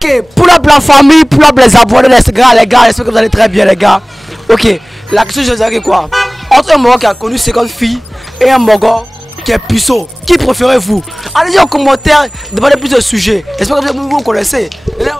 Ok, pour la, famille, pour les abonnés, les gars, les gars, j'espère que vous allez très bien, les gars. Ok, la question, je dirais quoi? Entre un Mogol qui a connu 50 filles et un Mogol qui est puceau, qui préférez-vous? Allez-y en commentaire, demandez plus de sujets. J'espère que vous, vous connaissez.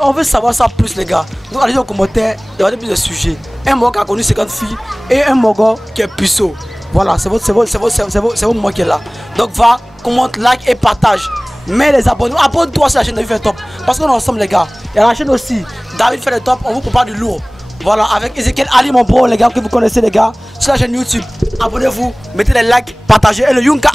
On veut savoir ça plus, les gars. Donc, allez-y en commentaire, demandez plus de sujets. Un Mogol qui a connu 50 filles et un Mogol qui est puceau. Voilà, c'est votre, c'est votre, c'est votre, c'est votre, c'est votre moment qui est là. Donc, va, commente, like et partage. Mais les abonnés, abonne-toi sur la chaîne David fait top. Parce qu'on est ensemble, les gars. Et la chaîne aussi, David fait le top, on vous prépare du lourd. Voilà, avec Ezekiel Ali, mon bro, les gars, que vous connaissez, les gars. Sur la chaîne YouTube, abonnez-vous, mettez les likes, partagez. Et le Yunka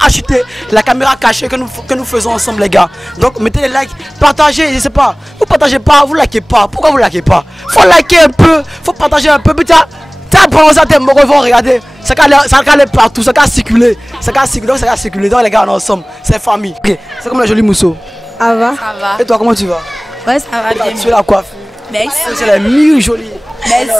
acheté la caméra cachée que nous, que nous faisons ensemble, les gars. Donc, mettez les likes, partagez, je sais pas. Vous partagez pas, vous likez pas. Pourquoi vous likez pas? Faut liker un peu, faut partager un peu. Putain, T'as prononcé tes mots, ils vont regarder. Ça va aller partout, ça va circuler. Ça va circuler, donc ça va circuler. Donc les gars, on est ensemble. C'est famille. Ok, c'est comme le joli mousseau. Ça va Ça va. Et toi, comment tu vas? Ouais, ça va bien. Tu es la coiffe. Merci. C'est la mieux jolie. Merci. On est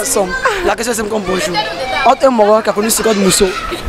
ensemble. La question c'est comme bonjour. Entre un Mogol qui a connu 50 mousseaux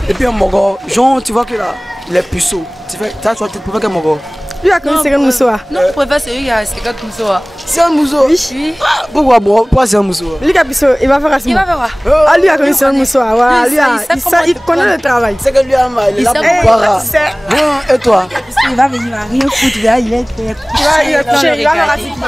et puis un Mogol, genre, tu vois que là, il est puceau. Tu fais, tu vois, tu préfères quel Mogol Lui a connu 50 moussoirs. Non, je préfère celui qui a 50 mousseaux. C'est un mousseau Oui. Pourquoi bon Pourquoi c'est un Lui qui a il va faire Il va voir. Ah, lui a connu 50 moussoirs. Voilà, Lui, lui a, il sait connaît le travail. C'est que lui, hein, il est Il. C'est- Hein, Et toi? Il va venir, il va rien foutre. Il va, il est il est couché, il va faire Asma.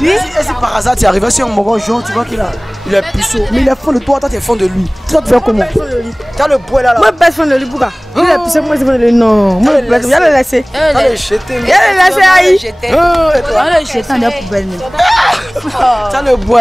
Oui, et si par hasard tu arrives sur un Mogol, genre, tu vois qu'il a, il est puceau. Mais il est fond de toi, toi tu es fond de lui. Tu vas te faire comment? Tu as le bois là, là. Moi, personne ne lui pourquoi? Lui, il a puceau, moi, je veux le non. Moi, Allez, je vais le laisser. Tu as le jeté. Il a laissé Aïe. Hein, toi? On l'a jeté dans la poubelle. As le bois.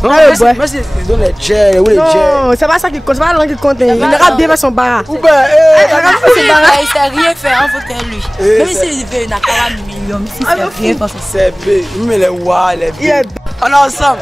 Non, le mais bois. c'est- mais c'est ils donnent les gels, ou les gels? Non, c'est pas ça qui compte, c'est pas l'argent qui compte. Il aura bien fait son bar. Ou ben, eh, Il fait son bar. Il sait rien faire, il faut faire lui. Eh, Même c'est- s'il veut, il n'a pas un million. Si Ah, c'est le rien faire ça. c'est B. Mais les wa, les B. On est ensemble.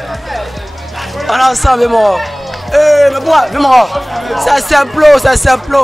On est ensemble, viens moi. Eh, mais quoi Viens moi. C'est simple, c'est simple.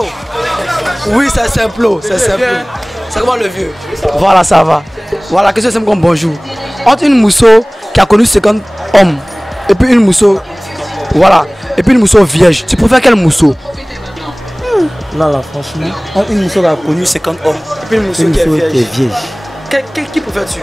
Oui, c'est simple, c'est simple. C'est comment le vieux Voilà, ça va. Voilà, question simple comme bonjour? Entre une mousseau qui a connu 50 hommes et puis une mousseau, voilà, et puis une mousseau vierge, tu préfères quel mousseau? Là, là, franchement, entre une mousseau qui a connu 50 hommes, Et puis une mousseau une qui est qui vierge. quel- Qui préfères-tu?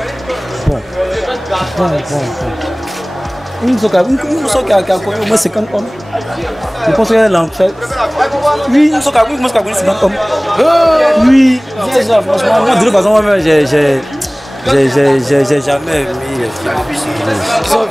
Bon, bon, bon. Une mousseau qui a, une, une mousseau qui a, qui a connu au moins 50 hommes. Je pense qu'elle est l'enfer. Oui, une mousseau qui a, une mousseau qui a connu 50 hommes. Oui, déjà, franchement, moi, de toute façon, moi-même, j'ai. j'ai- j'ai- jamais les filles.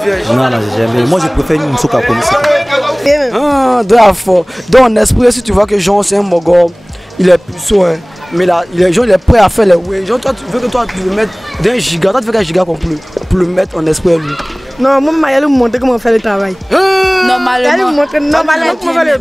Vierges Non, non, j'ai jamais. Moi, je préfère une mousseau qui a connu 50 hommes. bien même. Ah, de la foi. Dans mon esprit, si tu vois que Jean c'est un mogol, il est puceau, hein. Mais là, est, Jean, il est prêt à faire les ouais. Jean, toi, tu veux que toi, tu le mettes d'un giga. Toi, tu veux qu'un giga complet pour le mettre en esprit à lui. Non, moi, il allait vous montrer comment faire le travail. Il allait vous Normalement. montrer normalement comment faire le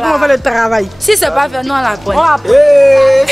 comment faire le travail. Si c'est pas fait, nous on la prend. Hey.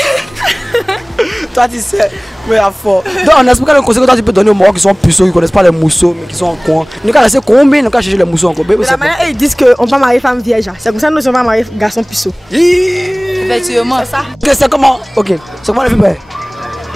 toi, tu sais, mais à fort. Donc, quel est le conseil que toi, tu peux donner aux morts qui sont puceaux, qui connaissent pas les mousseaux, mais qui sont en coin Ne pas laisser combien, ne pas chercher les mousseaux encore. La manière, ils disent qu'on peut marier femme vierge. C'est comme ça que nous sommes marier garçon puceau. Effectivement. Ok, c'est comment? Ok, c'est comment le film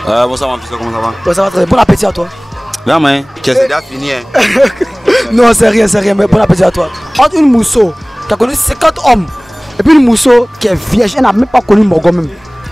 Euh, bonsoir mon fils, comment ça va? Ouais, ça va très bien. Bon appétit à toi. Mais qu'est-ce que c'est déjà fini hein Non, c'est rien, c'est rien, mais bon appétit à toi. Entre une mousseau qui a connu 50 hommes et puis une mousseau qui est vierge, elle n'a même pas connu Morgon même.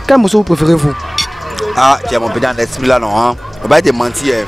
Quel mousseau vous préférez-vous Ah, tu as mon petit en esprit là, non hein On va te mentir, hein.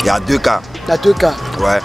il y a deux cas. Il y a deux cas. Ouais.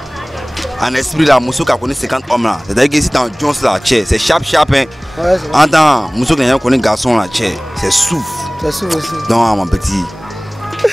En esprit là, Mousso qui a connu 50 hommes là. C'est-à-dire que si t'es en Jones là, c'est sharp sharp hein. Ouais, c'est. En temps, Mousso qui a connu garçon là, c'est souffle. C'est sûr aussi. Non, mon petit.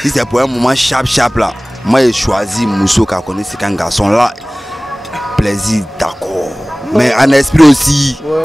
Si c'est pour un moment sharp sharp là, moi j'ai choisi Mousso qui a connu 50 garçons là. Plaisir, d'accord. Mais en esprit aussi, Ouais.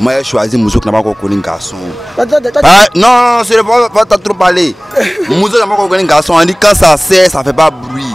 moi j'ai choisi Mousso qui n'a pas encore connu garçon. Toi, toi, Ah, non, non, non, c'est pas, pas, trop parlé. Mousso n'a pas encore connu garçon. On dit quand ça sert, ça fait pas bruit.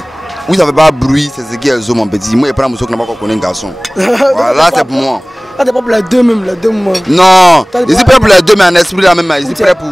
Oui, ça fait pas bruit, c'est ce qui est zo, mon petit. Moi, je prends Mousso qui n'a pas encore connu garçon. Voilà, c'est pour moi. Toi, t'es pas pour les deux même, les deux moi. Non, je suis prêt pour les deux, mais en esprit là même, je suis prêt pour.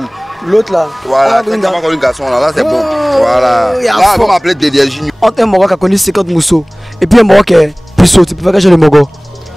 L'autre là. Voilà, Ah, quand oui, t'as pas encore connu garçon là, là c'est bon. Oh, Voilà. Là, on m'appeler Dédé Junior. Entre un Morgon qui a connu 50 mousseaux et puis un Morgon qui est puceau, tu préfères quel genre de Morgon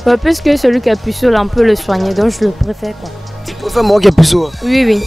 Ouais, puisque celui qui a puceau, là, on peut le soigner, donc je le préfère. Quoi. Tu préfères Morgon qui est puceau Oui, oui.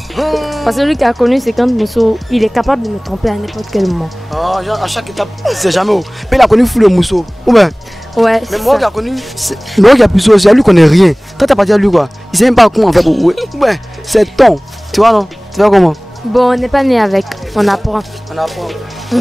Parce que celui qui a connu 50 mousseaux, il est capable de me tromper à n'importe quel moment. Ah, genre, à chaque étape, c'est jamais où. Mais il a connu fou le mousseau. Ou bien? Ouais, Mais moi qui a connu, c'est- moi qui a plus c'est à lui qu'on est rien. Quand t'as pas dit à lui quoi, il sait même pas comment on fait. Ouais, c'est ton. Tu vois non? Tu vois comment? Bon, on n'est pas né avec, on apprend. On apprend.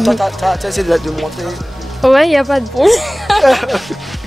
Toi, t'as- t'as t'as essayé de, de montrer. Ouais, il n'y a pas de bon.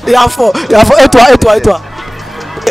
Et à fond, et à fond. Et toi, et toi, et toi?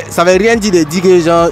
Ça veut rien dire de dire que genre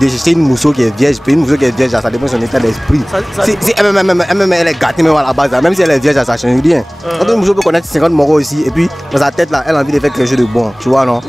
de une mousseau qui est vierge, puis une mousseau qui est vierge, ça dépend de son état d'esprit. Si, elle, même, est gâtée même à la base, là, même si elle est vierge, ça change rien. Quand une mousseau peut connaître 50 moraux aussi, et puis dans sa tête là, elle a envie de faire quelque chose de bon, tu vois non?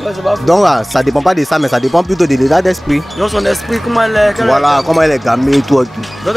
Donc là, ça dépend pas de ça, mais ça dépend plutôt de l'état d'esprit. Dans son esprit, comment elle est Voilà, comment elle est gamée et tout. Donc,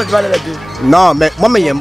tu vas aller les. Non, mais moi, mais j'aime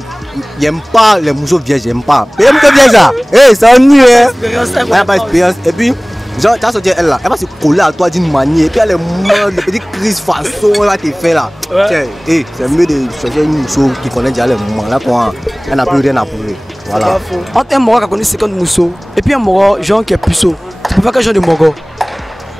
j'aime pas les mousseaux vierges, j'aime pas. Mais j'aime que vierge là, hey, c'est ennuyeux, hein. Elle n'a pas d'expérience. Et puis, genre, tu as sorti elle là, elle va se coller à toi d'une manière. Et puis, elle est morte, les petites crises façon là, t'es fait là. Ouais. Tiens, hey, c'est mieux de chercher une mousseau qui connaît déjà les moments là, quoi. Elle n'a plus rien à prouver. Voilà. Entre un Moro qui a connu 50 mousseaux et puis un Moro, genre qui est puceau. Tu préfères quel genre de Moro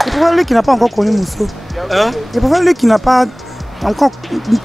Je préfère lui qui n'a pas encore connu Mousseau. Hein? Je préfère lui qui n'a pas encore.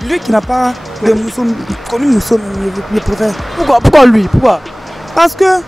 Lui qui n'a pas de Mousseau, connu Mousseau, je préfère. Pourquoi? Pourquoi lui? Pourquoi? Parce que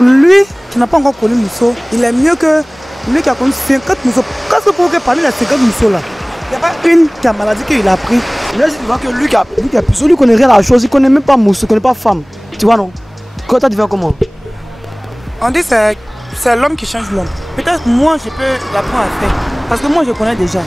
lui qui n'a pas encore connu Mousseau, il est mieux que lui qui a connu 50 Mousseau. Qu'est-ce que pour que parmi les 50 Mousseau là, il n'y a pas une qui a maladie qu'il a pris. Là, tu vois que lui qui a, lui qui a puceau, lui connaît rien à la chose, il connaît même pas mousse, il connaît pas femme. Tu vois non? Quand tu fais comment? On dit c'est c'est l'homme qui change l'homme. Peut-être moi je peux l'apprendre à faire. Parce que moi je connais déjà.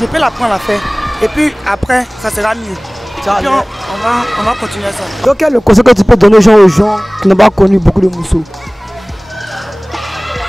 Je peux l'apprendre à faire. Et puis après, ça sera mieux. Ça, Puis on, on va, on va continuer ça. Donc quel est le conseil que tu peux donner aux gens, aux gens qui n'ont pas connu beaucoup de mousseaux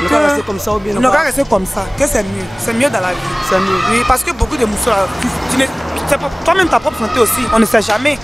Ne pas rester comme ça ou bien ne Ne pas- pas rester comme ça, que c'est mieux. C'est mieux dans la vie. C'est mieux. Oui, parce que beaucoup de pas- toi-même ta propre santé aussi, on ne sait jamais.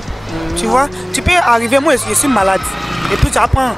Tu vois, tu peux arriver, moi je suis malade. Et puis tu apprends.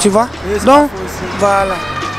Tu vois? Oui, Donc, voilà.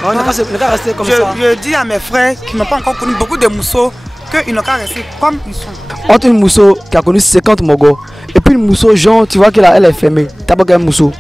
On pas se- ne pas rester comme Je, ça. je dis à mes frères qui n'ont pas encore connu beaucoup de mousseaux qu'ils n'ont qu'à rester comme ils sont. Entre une mousseau qui a connu 50 mogos et puis une mousseau, genre, tu vois qu'elle elle est fermée. T'as pas qu'un mousseau?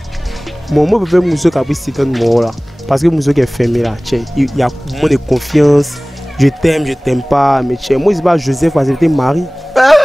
Bon, moi, je préfère Mousso qui a pris 50 morts là parce que muso kɛ fɛn min na cɛ il y a mot de confiance. Je t'aime je t'aime pas mais cɛ moi je pas Joseph parce que t'es mari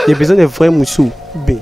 j'ai besoin de vrai muso ben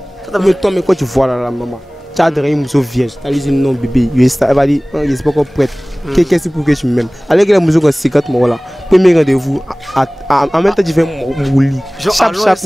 mais toi mais quoi tu vois là la maman tu as derrière une muso vierge t'as dit non bébé elle va dire oh, je suis pas encore prête. Qu'est-ce pour que tu m'aimes? Alors que la muso quand c'est quatre mois là premier rendez-vous, à- à- en même temps, tu fais mouli. Chap, allons, chap.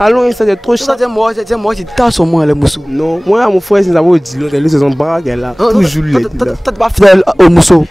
Allons, ça c'est trop Ça, chap. c'est moi, c'est moi qui tasse au moins les moussous. Non, moi, mon frère, c'est d'abord dit, l'autre, lui, c'est son baraque là. Toujours les- t'es pas fidèle au mousseau.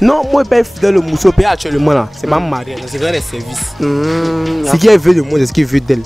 Non, moi, je suis fidèle au Mousso, mais actuellement là, c'est pas marié, c'est grand les services. Mmh, Ce qu'elle veut de moi, c'est ce qu'il veut d'elle.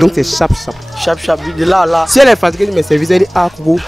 Donc c'est chap chap. Chap, chap, de là à là. Si elle est fatiguée de mes services, elle dit ah gros,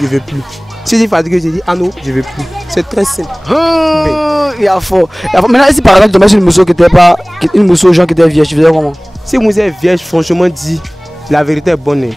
je veux plus. Si elle est fatiguée, je dis ah non, je veux plus. C'est très simple. Mmh, Il y a fort. Maintenant, si par exemple tu tombais sur une mousseau qui était pas. qui- Une mousseau, genre qui était vierge, tu faisais comment? Si vous êtes vierge, franchement dit, la vérité est bonne. hein.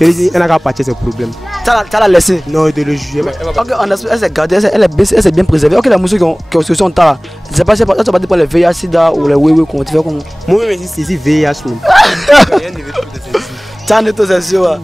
Je lui dis, elle n'a qu'à partir ses problèmes. Tu la laissé? Non, de le juger. Ok, elle s'est gardée, elle s'est- bien- elle s'est bien préservée. Ok, la mousseau qui ont- qui ont sur tas là. Je sais pas si ça va dépendre les VIH, SIDA ou les oui comment tu fais comment? Moi-même, c'est ici VIH. Rien ne veut tout de ceci. Tu as un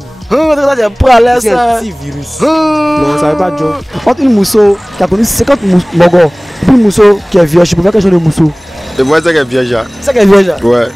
état, c'est prêt à l'aise. C'est un petit virus. Non, ça veut pas dire. Entre une mousseau qui a connu 50 mous- mogos et puis une mousseau qui est vierge, je peux faire quelque chose de mousseau. Et moi, c'est qu'elle vient déjà. C'est ça qui est vierge. Ouais.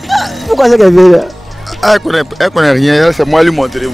Pourquoi c'est qu'elle est vierge Elle connaît, elle connaît rien, c'est moi lui montrer.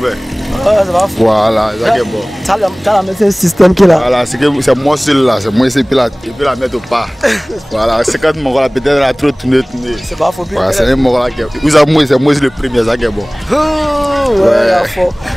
Voilà, c'est ça qui est bon. T'as la, t'as la médecin système qui est là. Voilà, c'est c'est moi seul là, c'est moi seul, puis la, la mettre au pas. voilà, 50 morts là, peut-être elle a trop tourné, tourné. C'est pas faux. Voilà, elle- c'est un mort là qui est. Vous avez moi, c'est moi c'est le premier, c'est ça qui est bon. Ah, ouais, la.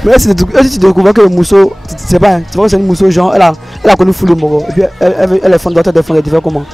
Mais si tu, si tu découvres que le mousseau, sais pas, hein, tu vois que c'est une mousseau, genre, elle a, elle a connu fou le mogos. Et puis elle, elle, elle est fondateur des fonds, tu fais comment?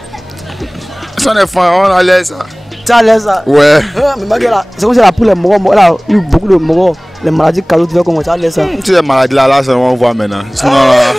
Si on est fan, on a l'aise ça. Tu as l'aise là Ouais. Ah, Mais malgré là, c'est comme si elle a pris les mogos, elle a eu beaucoup de mogos, les maladies cadeaux, tu fais comment Tu as l'aise ça Tu sais, maladie là, là, ça on voit maintenant. Sinon, là,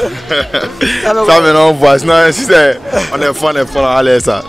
Ah, ça maintenant on voit. Sinon, si c'est, on est fan, on est fan, on a l'aise ça.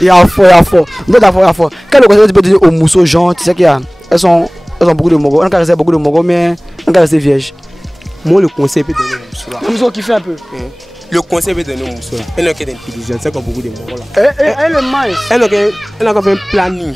Il y a fort, il y a fort. Il y a fort, il y a fort. Quel conseil tu peux donner aux mousseaux, genre, tu sais qu'il y a, elles sont, elles ont beaucoup de mogos. On a resté beaucoup de mogos, mais on a resté vierge. Moi, le conseil peut donner au Mousso là. Les mousseaux qui fait un peu. Le conseil peut donner au Mousso là. Elle n'a qu'à intelligente, c'est comme beaucoup de morts là. Eh, eh, elle est mince. Elle n'a qu'à elle faire un planning.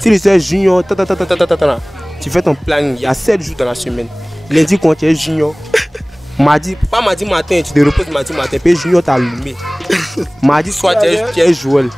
Si tu es junior, ta, ta, ta, ta, ta, ta, ta, ta, ta, tu fais ton planning. Il y a 7 jours dans la semaine. Lundi, quand tu es junior, mardi, pas mardi matin, tu te reposes mardi matin, puis junior t'as allumé. Mardi soir, tu es, tu es Joël.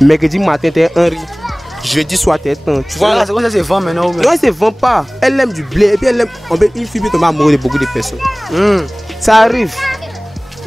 Mercredi matin, tu es Henri. Jeudi soir, tu es Tant. Tu vois, c'est comme ça, c'est vent maintenant. non, elle se vend pas. Elle aime du blé. Et puis elle aime. En fait, une fille peut tomber amoureuse de beaucoup de personnes. Hum. Ça arrive.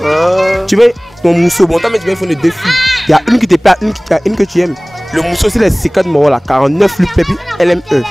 Euh, Tu veux ton mousseau, bon, toi, mais tu viens faire deux filles. Il y a une qui te plaît, une, qui- il y a une que tu aimes. Le mousseau, c'est les 50 morts là, 49 lui plaît, puis elle aime un.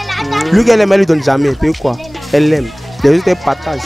Lui qu'elle aime, elle lui donne jamais. Puis quoi? Elle aime. Les autres, elles partagent.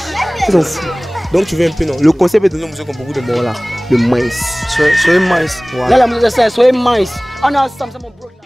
Ils sont fous. Donc tu veux un peu, non? Le concept de nos musées qui ont beaucoup de morts là. Le mince. Soyez. Là, la musique, c'est soyez mince. On a Sam, c'est mon bro. là.